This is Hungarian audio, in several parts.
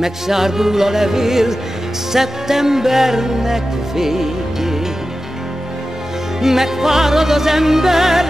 megsárgul a levél szeptembernek végén. Megfárad az ember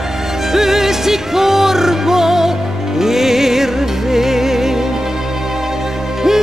őszi korba érvén,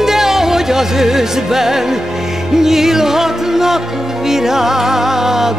de ahogy az őszben nyílhatnak virágok,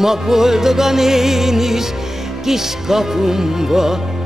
ma boldogan én is kis kapumba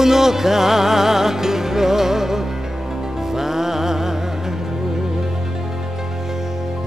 unokákra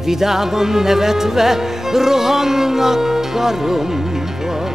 Vidáman nevetve rohannak karomba,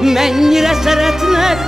mennyire szeretnek,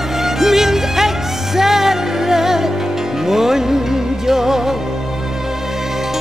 mind egyszerre mondja.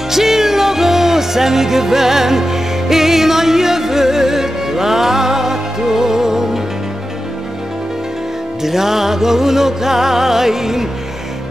Csillogó szemükben én a jövőt Drága unokáim,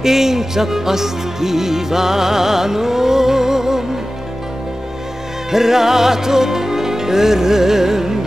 én csak azt kívánom, rátok öröm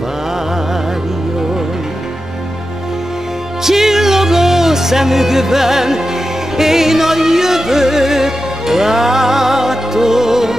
várjon. Csillogó szemükben én a jövőt látom.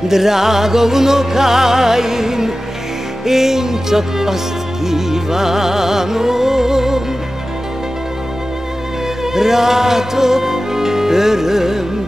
Drága unokáim, én csak azt kívánom, rátok öröm